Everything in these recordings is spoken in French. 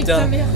nique ta mère.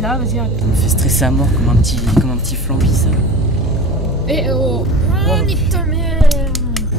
Là, vas-y, arrête. Ça me fait stresser à mort comme un petit, comme un petit flambi, ça. Eh oh. Oh, nique ta mère.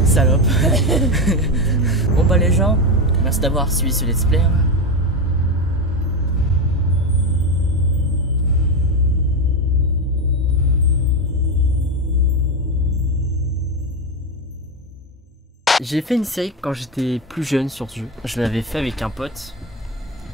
Salope. bon bah les gens, merci d'avoir suivi ce let's play. J'ai fait une série quand j'étais plus jeune sur ce jeu. Je l'avais fait avec un pote.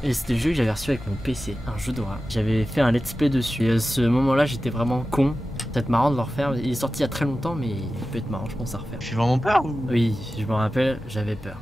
Et c'était le jeu que j'avais reçu avec mon PC, un jeu d'horreur. J'avais fait un let's play dessus. Et à ce moment-là, j'étais vraiment con. C'est marrant de le refaire. Il est sorti il y a très longtemps, mais il peut être marrant, je pense, à refaire. Fais vraiment peur ou... Oui, je me rappelle, j'avais peur.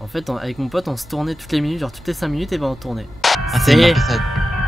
En fait, on- avec mon pote, on se tournait toutes les minutes, genre toutes les 5 minutes, et ben on tournait. Ah, c'est ça.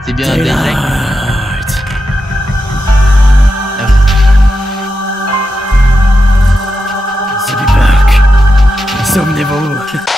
C'est bien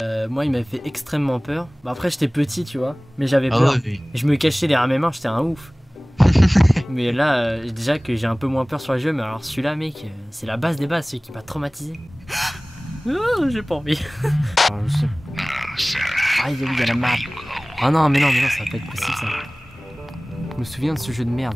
Euh, moi, il m'a fait extrêmement peur. Bah, après, j'étais petit, tu vois, mais j'avais Ah peur. ouais, oui. Et Je me cachais derrière mes mains, j'étais un ouf. mais là, euh, déjà que j'ai un peu moins peur sur les jeux, mais alors celui-là, mec, euh, c'est la base des bases, celui qui m'a traumatisé. Oh, j'ai pas envie. Alors, je sais- Ah, il y a- oui, il y a la map. Ah non, mais non, mais non, ça va pas être possible ça. Je me souviens de ce jeu de merde.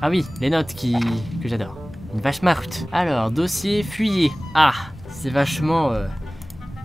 Ah oui, les notes qui... que j'adore. Une vache marute. Alors, dossier fuyez. Ah, c'est vachement euh,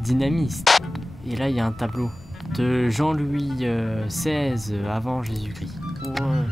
dynamiste. Et là, il y a un tableau de Jean-Louis euh, XVI euh, avant Jésus-Christ. Euh,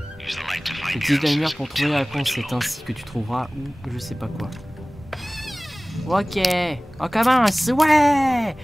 Utilise la lumière pour trouver la réponse, c'est ainsi que tu trouveras ou je sais pas quoi. Ok, on commence, ouais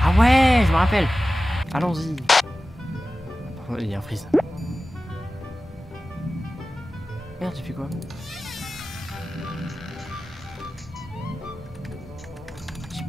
Ah ouais, je me rappelle Allons-y Il y a un freeze. Merde, j'ai fait quoi?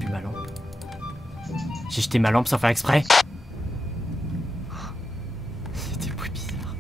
Plus ma lampe. J'ai jeté ma lampe sans faire exprès. C'est des bruits bizarres.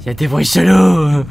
Il y a des bruits chelous.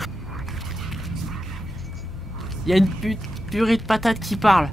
Il y a une pu- purée de patates qui parle.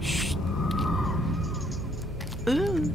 Chut. Euh.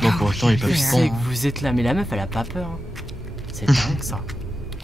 Bon, pour l'instant, ils Je peuvent sais se que vous êtes là, mais la meuf, elle a pas peur. hein. C'est dingue ça.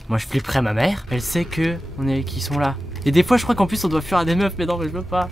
Moi, je flipperais ma mère. Elle sait que on est qui sont là. Et des fois, je crois qu'en plus, on doit fuir à des meufs, mais non, mais je veux pas.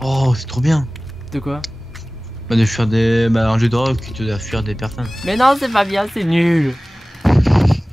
Oh, c'est trop bien. De quoi? Bah, de fuir des. Bah, un jeu d'horreur qui te doit fuir des personnes. Mais non, c'est pas bien, c'est nul.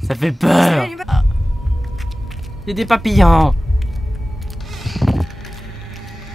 Ça fait peur. Il y a des papillons.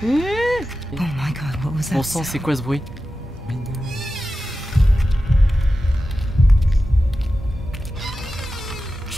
Oh my god, what was that? Bon sang, c'est quoi ce bruit?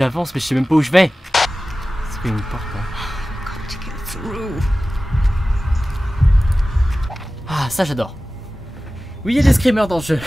J'avance, mais je sais même pas où je vais. C'est quoi une porte là Got to get through. Ah, ça j'adore. Oui, il y a des screamers dans le jeu.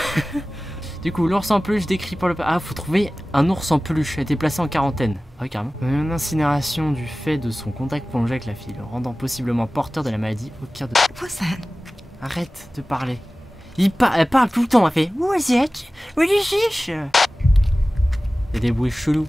du coup, l'ours en peluche décrit par le... Ah, faut trouver un ours en peluche. A été placé en quarantaine. Ah oui, carrément. Une incinération du fait de son contact prolongé avec la fille, le rendant possiblement porteur de la maladie au pire de... What's that? Arrête de parler. Il par- Elle parle tout le temps, elle fait... Où is it? Où is it? Il y a des bruits chelous.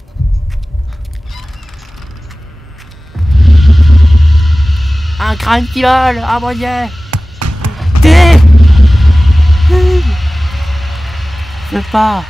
Un crâne qui vole Ah mon dieu T'es Je pas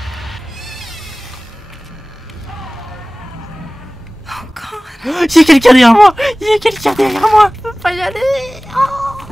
god. Il y a quelqu'un derrière moi. Il y a quelqu'un derrière moi. Je peux pas y aller. Oh.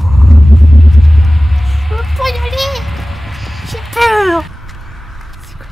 Je peux pas y aller. J'ai peur. C'est quoi?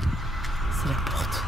C'est la porte.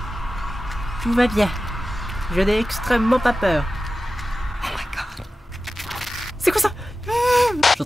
Tout va bien. Je n'ai extrêmement pas peur. Oh my god. C'est quoi ça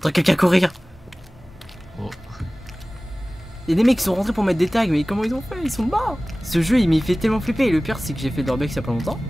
J'entends quelqu'un courir. Oh. Il y a des mecs qui sont rentrés pour mettre des tags, mais comment ils ont fait? Ils sont morts Ce jeu, il m'y fait tellement flipper. Et le pire, c'est que j'ai fait de l'Orbex il y a pas longtemps.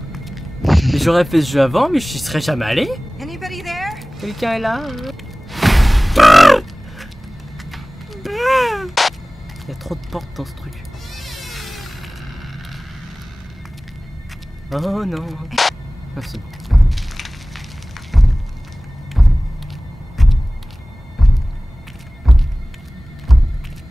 Et j'aurais fait ce jeu avant, mais je n'y serais jamais allé. Quelqu'un est là? Il y a trop de portes dans ce truc. Oh non Ah, c'est bon.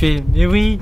Tuer. Mais oui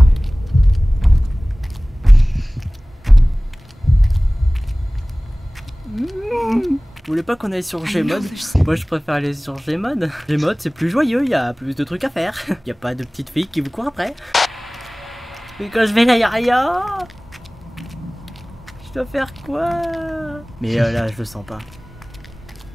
Vous voulez pas qu'on aille sur Gmod Moi je préfère aller sur Gmod. Gmod c'est plus joyeux, il y a plus de trucs à faire. Il y a pas de petites filles qui vous courent après. Mais quand je vais là, y a rien. dois faire quoi? Mais euh, là, je le sens pas.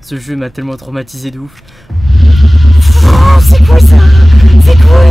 Ce jeu m'a tellement traumatisé de ouf. Oh, c'est quoi ça? C'est quoi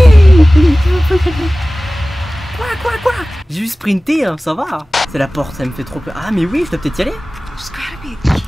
Quoi, quoi, quoi J'ai juste sprinté, hein, ça va. C'est la porte, ça me fait trop peur. Ah, mais oui, je dois peut-être y aller.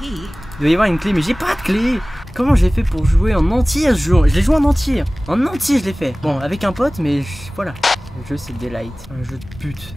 Il doit y avoir une clé, mais j'ai pas de clé. Comment j'ai fait pour jouer en entier ce jeu Je l'ai joué en entier. En entier, je l'ai fait. Bon, avec un pote, mais je- voilà. Le jeu, c'est Daylight. Un jeu de pute.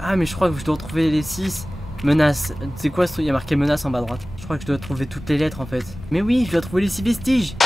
Ah, mais je crois que je dois retrouver les 6. Menace. C'est quoi ce truc? Il y a marqué menace en bas à droite. Je crois que je dois trouver toutes les lettres en fait. Mais oui, je dois trouver les 6 vestiges.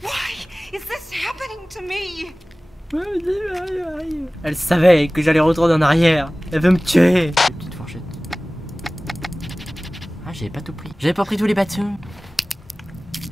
Why is this happening to me? Elle savait que j'allais retourner en arrière. Elle veut me tuer. Petite fourchette. Ah, j'avais pas tout pris. J'avais pas pris tous les bâtons.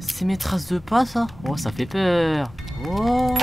C'est mes traces de pas, ça Oh, ça fait peur. Oh.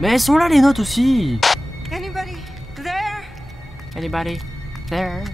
Mais elles sont là, les notes aussi. Anybody there? Anybody there?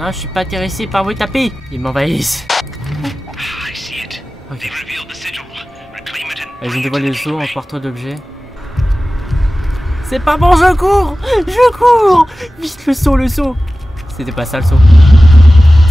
Non, je suis pas intéressé par vos tapis. Ils m'envahissent. I see it. Ok. They revealed the sigil. Reclaim it and Elles ont dévoilé le saut, emporte-toi d'objets. C'est pas bon, je cours Je cours Vite le saut, le saut C'était pas ça le saut.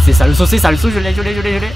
C'est ça le saut, c'est ça le saut, je l'ai, je l'ai, je l'ai, je l'ai.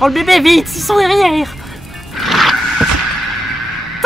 Oh le bébé, vite Ils sont derrière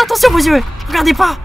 Attention vos yeux Regardez pas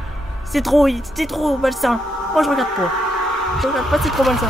C'est trop, c'est trop malsain. Moi je regarde pas. Je regarde pas, c'est trop malsain.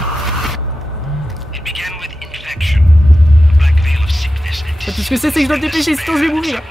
Sickness and Tout ce que c'est, c'est que je dois dépêcher, sinon je vais mourir.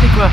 C'est quoi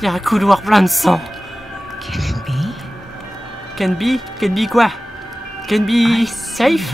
Il y a un couloir plein de sang. Can be? Can be? Can be quoi? Can be safe?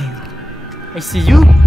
I see you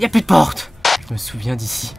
Y a plus de porte Je me souviens d'ici.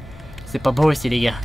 C'est pas beau ici les gars.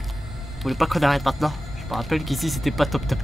Vous voulez pas qu'on arrête maintenant? Je me rappelle qu'ici c'était pas top top.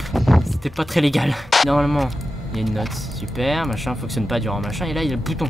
C'était pas très légal. Normalement, il y a une note. Super, machin fonctionne pas durant machin. Et là il y a le bouton.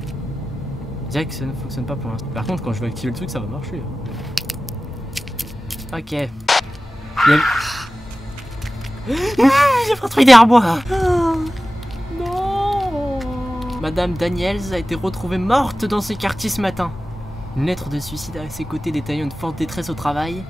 Que ça ne fonctionne pas pour l'instant. Par contre quand je vais activer le truc ça va marcher. Ok. Il y a... J'ai pas trouvé derrière moi Non Madame Daniels a été retrouvée morte dans ce quartier ce matin. Une lettre de suicide à ses côtés détaillant une forte détresse au travail.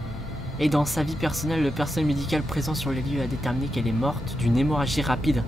Et dans sa vie personnelle, le personnel médical présent sur les lieux a déterminé qu'elle est morte d'une hémorragie rapide.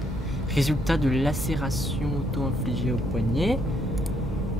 Résultat de lacération auto-infligée au poignet.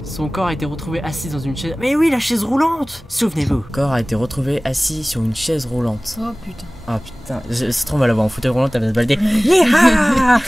Son corps a été retrouvé assis dans une chaise. Mais oui, la chaise roulante Souvenez-vous. Le corps a été retrouvé assis sur une chaise roulante. Oh putain. Ah putain, je- c'est trop mal à voir en fauteuil roulant, t'avais se balader. Yeah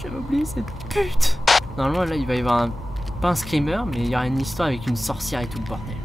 J'avais oublié cette pute. Normalement, là, il va y avoir un. Pas un screamer, mais il y aura une histoire avec une sorcière et tout le bordel.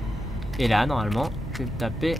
Et là, normalement, je vais me taper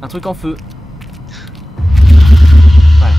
un truc en feu. Voilà.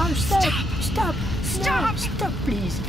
Oh, stop, stop, stop, stop, please.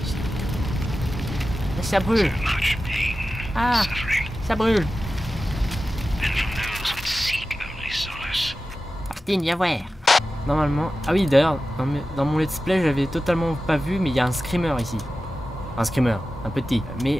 Ça brûle. Ah, ça brûle. Martine, viens voir. Normalement. Ah oui, d'ailleurs, dans, mes- dans mon let's play, j'avais totalement pas vu, mais il y a un screamer ici. Un screamer, un petit. Mais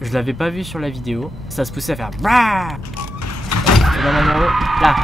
je l'avais pas vu sur la vidéo. Ça se poussait à faire. Là,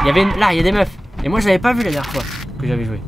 il y avait une- là, il y a des meufs. Et moi, je l'avais pas vu la dernière fois que j'avais joué.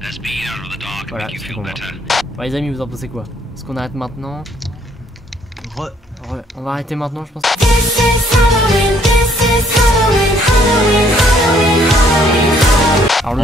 Voilà, c'est bon. les amis, vous en pensez quoi? Est-ce qu'on arrête maintenant? Re- Ouais, On va arrêter maintenant, je pense. This is Halloween, this is Halloween, Halloween,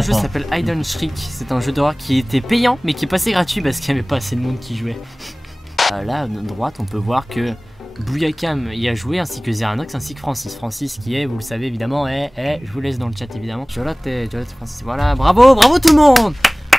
Le jeu s'appelle Hide and Shriek, c'est un jeu d'horreur qui était payant mais qui est passé gratuit parce qu'il n'y avait pas assez de monde qui jouait. Euh, là à notre droite on peut voir que Bouyakam y a joué ainsi que Zeranox ainsi que Francis. Francis qui est, vous le savez évidemment, eh, eh, je vous laisse dans le chat évidemment. Jolate, Jolate Francis, voilà, bravo, bravo tout le monde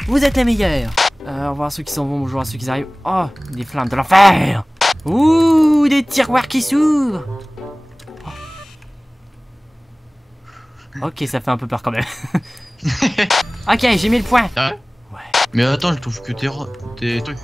Vous êtes les meilleurs euh, Au revoir à ceux qui s'en vont, bonjour à ceux qui arrivent. Oh, des flammes de l'enfer Ouh, des tiroirs qui s'ouvrent Oh. Ok, ça fait un peu peur quand même. ok, j'ai mis le point. Mais attends, je trouve que tes, trucs.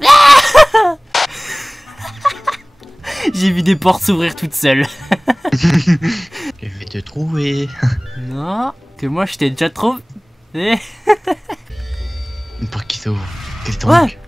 J'ai vu des portes s'ouvrir toutes seules. Je vais te trouver. Non, que moi je t'ai déjà trop. Eh. s'ouvre. Qu'est-ce que Ouais.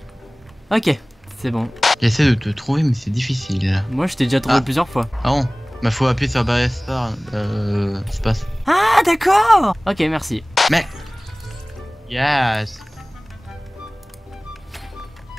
Ok, c'est bon. J'essaie de te trouver, mais c'est difficile. Moi, je t'ai déjà trouvé Ah. plusieurs fois. Ah bon? Bah, faut appuyer sur barrière star, euh, espace. Ah, d'accord Ok, merci. Yes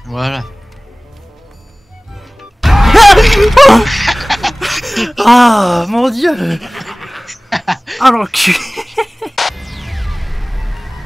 Voilà. Ah, mon dieu Ah, l'enculé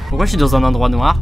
Pourquoi je suis dans un endroit noir?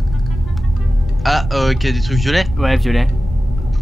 Ah, euh, qu'il y a des trucs violets? Ouais, violet.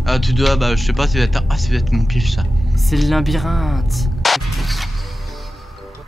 Ah, tu dois, bah, je sais pas, ça va être. Ah, ça va être mon pif, ça. C'est le labyrinthe.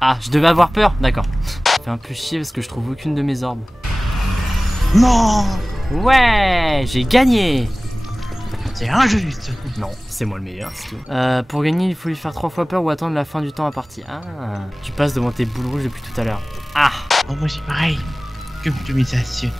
Ah, je devais avoir peur D'accord. Ça fait un peu chier parce que je trouve aucune de mes orbes. Non Ouais J'ai gagné C'est injuste Non, c'est moi le meilleur, c'est tout. Euh, pour gagner, il faut lui faire trois fois peur ou attendre la fin du temps à partie. Ah, tu passes devant tes boules rouges depuis tout à l'heure. Ah Oh, moi j'ai pareil. Que optimisation.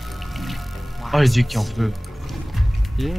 Oh, les yeux qui en veut. Yeah.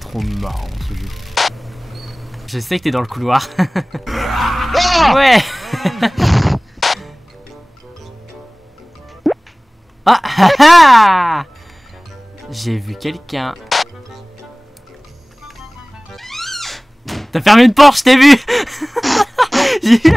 Trop marrant ce jeu. Je sais que t'es dans le couloir. ouais. Ah ah ah. J'ai vu quelqu'un. T'as fermé une porte, je t'ai vu.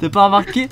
T'as pas remarqué?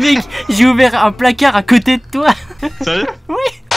Mec, j'ai ouvert un placard à côté de toi. Sérieux?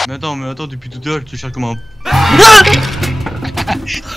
Mais attends, mais attends, depuis tout à l'heure, je te cherche comme un.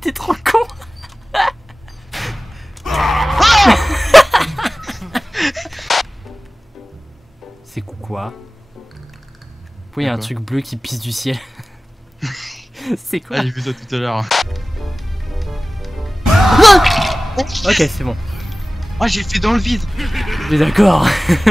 T'es trop con C'est quoi? Pourquoi il y a un quoi truc bleu qui pisse du ciel? C'est quoi? Ah, j'ai vu ça tout à l'heure. Ok, c'est bon. Ah, j'ai fait dans le vide. Mais d'accord.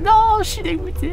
Non, je suis dégoûté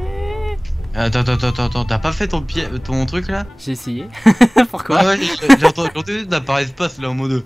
Attends, attends, attends, attends, t'as pas fait ton pied, ton truc là? J'ai essayé. Pourquoi? Ah ouais, j'ai entendu d'appareil espace là en mode.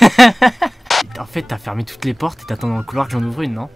En fait, t'as fermé toutes les portes et t'attends dans le couloir que j'en ouvre une, non?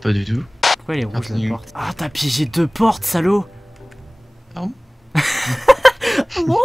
Pas du tout. Pourquoi elle est rouge la porte? Ah, t'as piégé deux portes, salaud! Pardon? Bon?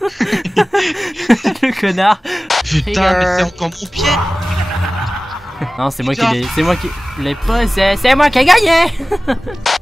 Le connard. Putain, mais c'est encore mon pied. Non, c'est moi qui l'ai... C'est moi qui l'ai posé C'est moi qui ai gagné.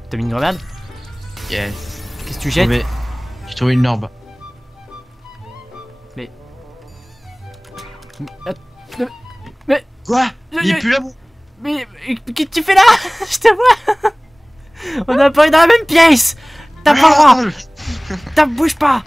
T'as mis une grenade Yes. Qu'est-ce que tu jettes j'ai trouvé une orbe. Quoi Je- Il est plus là mon. Mais mais, qu'est-ce que tu fais là Je te vois. On a pas dans la même pièce. T'as pas le droit. T'as bouge pas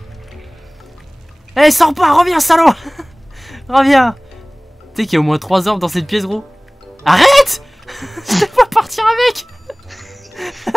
Eh, sors pas Reviens, salaud Reviens Tu sais qu'il y a au moins 3 orbes dans cette pièce, gros Arrête Je te vois partir avec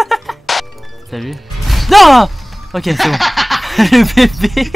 T'as vu Non Ok, c'est bon. Le bébé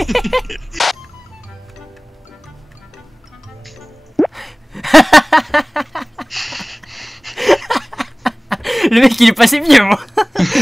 Le mec il est passé mieux moi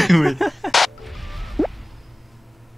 Oui.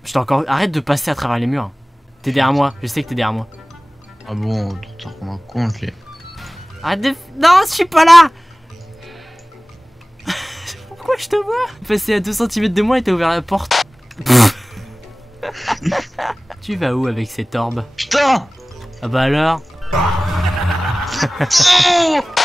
Je t'ai encore... Arrête de passer à travers les murs. T'es derrière moi, je sais que t'es derrière moi. Ah bon, t'en rends en compte les. Arrête de... Non, je suis pas là Pourquoi je te vois? Passer à 2 cm de moi et t'as ouvert la porte. tu vas où avec cette orbe? Putain Ah bah alors?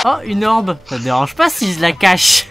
Oh, une orbe Ça te dérange pas si je la cache?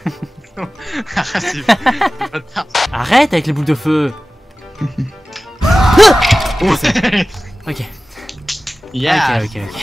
Arrête avec les boules de feu Ok, Yeah. Ok, ok, ok.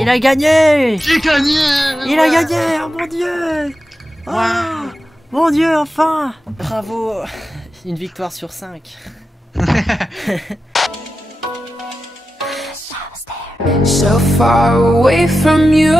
Il a gagné. J'ai gagné Il a gagné, oh mon dieu. Oh, Mon dieu, enfin. Bravo. Une victoire sur 5. So far away from you,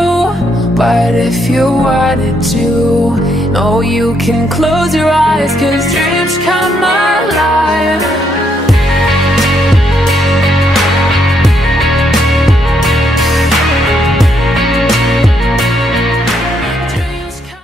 but if you wanted to, no, you can close your eyes, cause dreams.